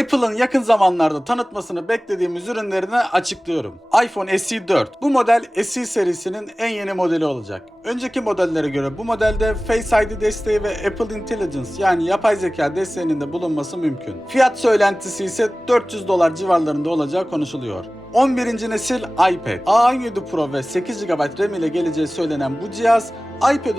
Apple'ın yakın zamanlarda tanıtmasını beklediğimiz ürünlerini açıklıyorum. iPhone SE 4. Bu model SE serisinin en yeni modeli olacak. Önceki modellere göre bu modelde Face ID desteği ve Apple Intelligence yani yapay zeka desteğinin de bulunması mümkün. Fiyat söylentisi ise 400 dolar civarlarında olacağı konuşuluyor. 11. nesil iPad. A17 Pro ve 8 GB RAM ile geleceği söylenen bu cihaz iPad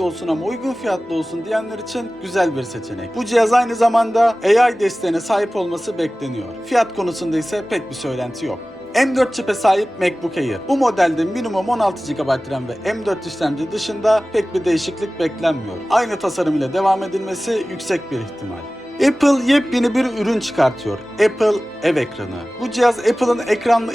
olsun ama uygun fiyatlı olsun diyenler için güzel bir seçenek. Bu cihaz aynı zamanda AI desteğine sahip olması bekleniyor. Fiyat konusunda ise pek bir söylenti yok. M4 çipe sahip MacBook Air. Bu modelde minimum 16 GB RAM ve M4 işlemci dışında pek bir değişiklik beklenmiyor. Aynı tasarım ile devam edilmesi yüksek bir ihtimal. Apple yepyeni bir ürün çıkartıyor. Apple Ev Ekranı. Bu cihaz Apple'ın ekranlı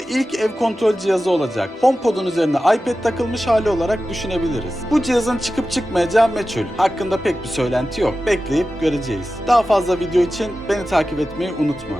ilk ev kontrol cihazı olacak. HomePod'un üzerine iPad takılmış hali olarak düşünebiliriz. Bu cihazın çıkıp çıkmayacağı meçhul. Hakkında pek bir söylenti yok. Bekleyip göreceğiz. Daha fazla video için beni takip etmeyi unutma.